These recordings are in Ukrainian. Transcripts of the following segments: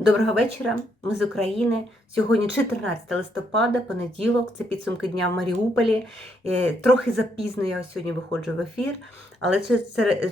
Доброго вечора. Ми з України. Сьогодні 14 листопада, понеділок. Це підсумки дня в Маріуполі. Е, Трохи запізно я сьогодні виходжу в ефір, але це, це,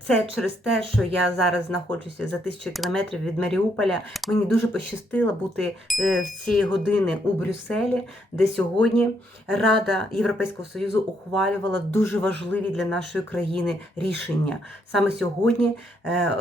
це, через те, що я зараз знаходжуся за тисячу кілометрів від Маріуполя. Мені дуже пощастило бути е, в ці години у Брюсселі, де сьогодні Рада Європейського Союзу ухвалювала дуже важливі для нашої країни рішення. Саме сьогодні е,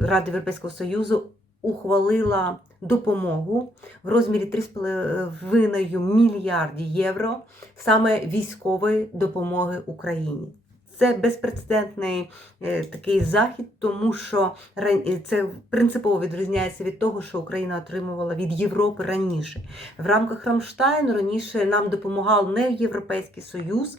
Рада Європейського Союзу ухвалила допомогу в розмірі 3,5 мільярді євро саме військової допомоги Україні. Це безпрецедентний е, такий захід, тому що ран- це принципово відрізняється від того, що Україна отримувала від Європи раніше. В рамках Рамштайну раніше нам допомагав не Європейський Союз,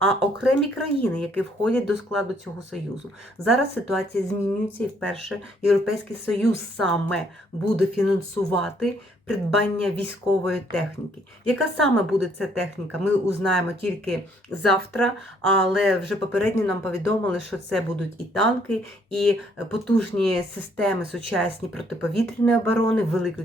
а окремі країни, які входять до складу цього союзу. Зараз ситуація змінюється і вперше Європейський Союз саме буде фінансувати придбання військової техніки. Яка саме буде ця техніка? Ми узнаємо тільки завтра, але вже попередньо нам повідомили, що це будуть і танки, і потужні системи сучасні протиповітряної оборони в великій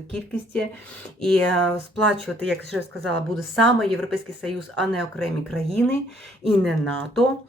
кількості. І е, сплачувати, як вже сказала, буде саме Європейський Союз, а не окремі країни і не НАТО.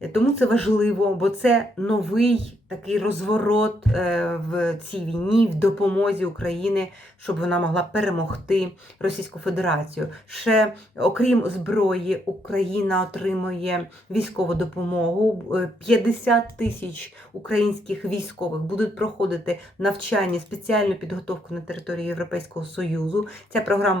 Тому це важливо, бо це новий такий розворот е, в цій війні, в допомозі України, щоб вона могла перемогти Російську Федерацію. Ще окрім зброї, Україна отримує військову допомогу. Е, 50 тисяч українських військових будуть проходити навчання, спеціальну підготовку на території Європейського Союзу. Ця програма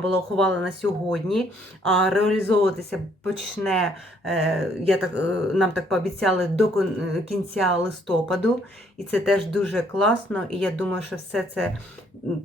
була ухвалена сьогодні, а реалізовуватися почне е, я так е, нам так пообіцяли до е, кінця листопаду, і це теж дуже класно. І я думаю, що все це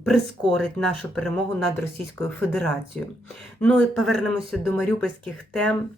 прискорить нашу перемогу над Російською Федерацією. Ну і повернемося до маріупольських тем.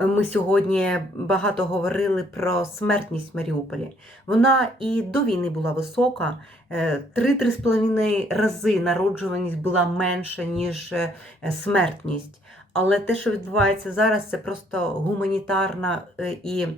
Ми сьогодні багато говорили про смертність в Маріуполі. Вона і до війни була висока. Е, Три-три з половиною рази народжуваність була менша, ніж е, смертність. Але те, що відбувається зараз, це просто гуманітарна е, і е,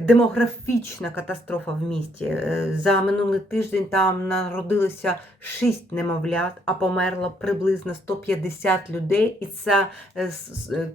демографічна катастрофа в місті. Е, За минулий тиждень там народилося 6 немовлят, а померло приблизно 150 людей. І ця, е,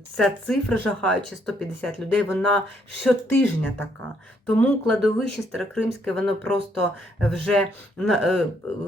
ця цифра, жахаючи 150 людей, вона щотижня така. Тому кладовище Старокримське, воно просто вже е,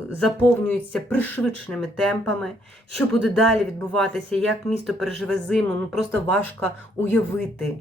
заповнюється пришвидшеними темпами. Що буде далі відбуватися, як місто переживе зиму, ну просто важко уявити.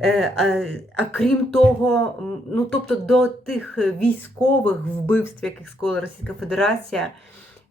Е, а, крім того, ну тобто до тих військових вбивств, яких скоїла Російська Федерація,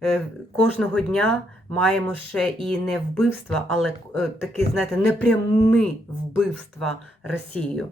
е, кожного дня маємо ще і не вбивства, але е, такі, знаєте, непрямі вбивства Росією.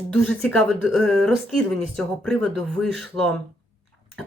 Дуже цікаве розслідування з цього приводу вийшло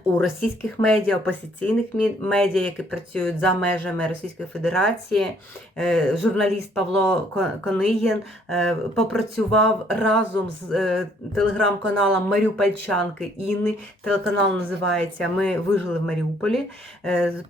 у російських медіа, опозиційних медіа, які працюють за межами Російської Федерації. Е, Журналіст Павло Ко- Конигін е, попрацював разом з е, телеграм-каналом Маріупольчанки Інни. Телеканал називається Ми вижили в Маріуполі.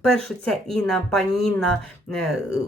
Першу ця Інна, пані Інна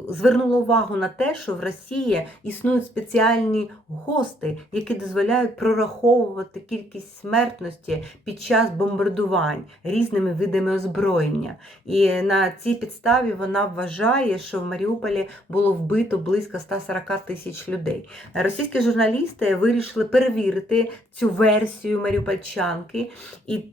звернула увагу на те, що в Росії існують спеціальні гости, які дозволяють прораховувати кількість смертності під час бомбардувань різними видами озброєння. І на цій підставі вона вважає, що в Маріуполі було вбито близько 140 тисяч людей. Російські журналісти вирішили перевірити цю версію маріупольчанки і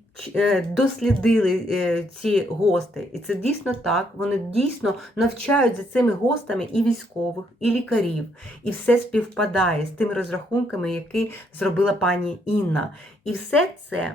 е, дослідили е, ці гости. І це дійсно так. Вони дійсно навчають за цими гостами і військових, і лікарів. І все співпадає з тими розрахунками, які зробила пані Інна. І все це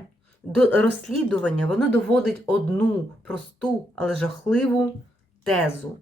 розслідування воно доводить одну просту, але жахливу тезу.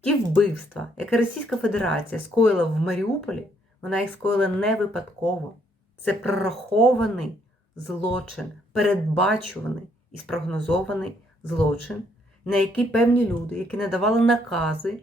Ті вбивства, які Російська Федерація скоїла в Маріуполі, вона їх скоїла не випадково. Це прорахований злочин, передбачуваний і спрогнозований злочин, на який певні люди, які надавали накази,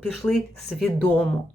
пішли свідомо.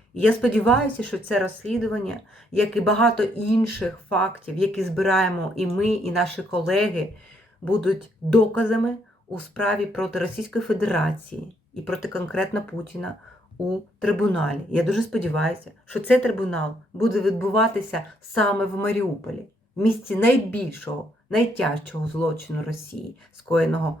І я сподіваюся, що це розслідування, як і багато інших фактів, які збираємо і ми, і наші колеги, будуть доказами у справі проти Російської Федерації і проти конкретно Путіна у трибуналі. Я дуже сподіваюся, що цей трибунал буде відбуватися саме в Маріуполі, в місці найбільшого найтяжчого злочину Росії, скоєного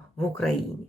в Україні.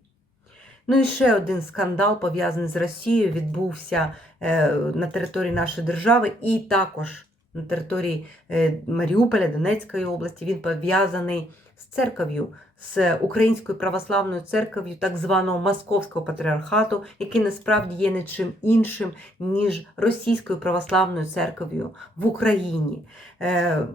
Ну і ще один скандал пов'язаний з Росією відбувся е, на території нашої держави і також на території е, Маріуполя, Донецької області. Він пов'язаний з церков'ю, з Українською православною церков'ю так званого Московського патріархату, який насправді є не чим іншим, ніж Російською православною церков'ю в Україні. Е,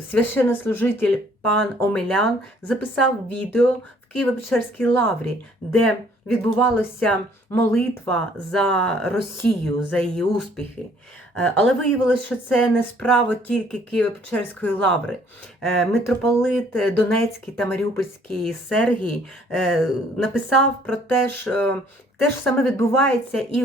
Священнослужитель пан Омелян записав відео в Києво-Печерській лаврі, де відбувалася молитва за Росію, за її успіхи. Е, Але виявилось, що це не справа тільки Києво-Печерської лаври. Е, Митрополит Донецький та Маріупольський Сергій е, написав про те, що те ж саме відбувається і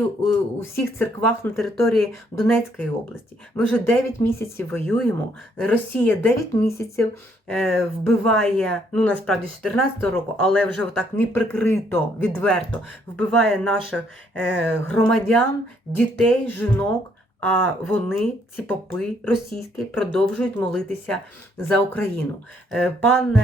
у всіх церквах на території Донецької області. Ми вже 9 місяців воюємо. Росія 9 місяців е, вбиває, ну насправді з 14-го року, але вже отак неприкрито, відверто вбиває наших е, громадян, дітей, жінок. А вони, ці попи російські, продовжують молитися за Україну. Е, Пан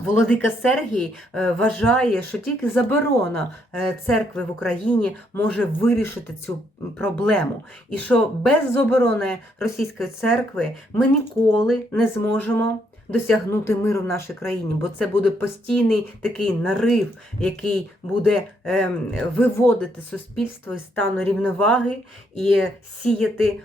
Володика Сергій е, вважає, що тільки заборона е, церкви в Україні може вирішити цю проблему, і що без заборони російської церкви ми ніколи не зможемо. Досягнути миру в нашій країні, бо це буде постійний такий нарив, який буде ем, виводити суспільство із стану рівноваги і сіяти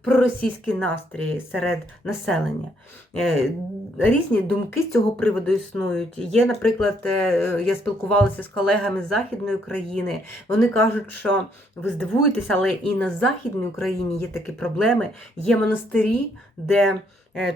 проросійські настрої серед населення. Е, Різні думки з цього приводу існують. Є, наприклад, е, я спілкувалася з колегами з Західної України. Вони кажуть, що ви здивуєтесь, але і на Західній Україні є такі проблеми. Є монастирі, де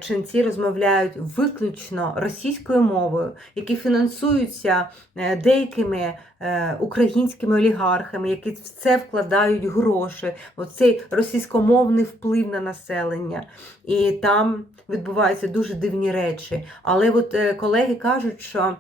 ченці розмовляють виключно російською мовою, які фінансуються е, деякими е, українськими олігархами, які в це вкладають гроші. Оцей російськомовний вплив на населення. І там відбуваються дуже дивні речі. Але от е, колеги кажуть, що е,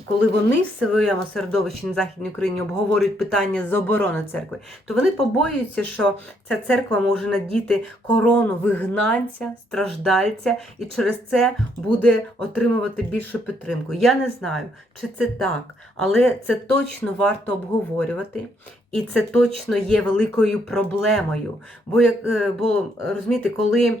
коли вони в своєму середовищі на Західній Україні обговорюють питання заборони церкви, то вони побоюються, що ця церква може надіти корону вигнанця, страждальця, і через це буде отримувати більшу підтримку. Я не знаю, чи це так, але це точно варто обговорювати. І це точно є великою проблемою. Бо як е, бо розумієте, коли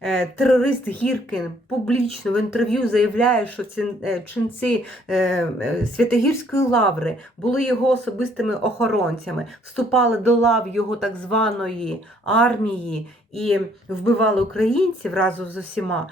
е, терорист Гіркін публічно в інтерв'ю заявляє, що ці е, ченці е, Святогірської лаври були його особистими охоронцями, вступали до лав його так званої армії і вбивали українців разом з усіма,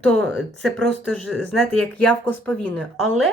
то це просто ж знаєте, як явко з повінною. Але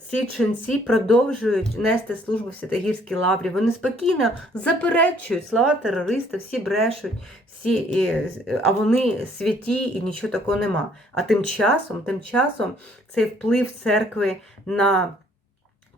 ці ченці продовжують нести службу в Святогірській лаврі. Вони спокійно заперечують слова терориста, всі брешуть, всі, а вони святі і нічого такого нема. А тим часом, тим часом цей вплив церкви на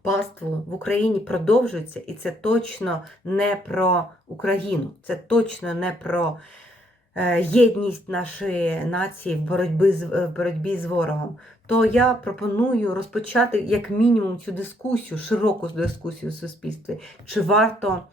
паству в Україні продовжується, і це точно не про Україну, це точно не про е, єдність нашої нації в боротьбі з, в боротьбі з ворогом. То я пропоную розпочати як мінімум цю дискусію, широку дискусію в суспільстві, чи варто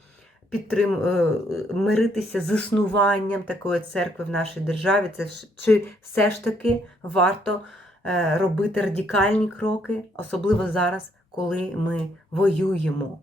підтрим... е, миритися з існуванням такої церкви в нашій державі, це чи все ж таки варто е, робити радикальні кроки, особливо зараз, коли ми воюємо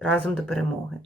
разом до перемоги.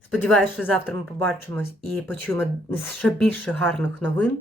Сподіваюся, що завтра ми побачимось і почуємо ще більше гарних новин.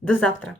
До завтра!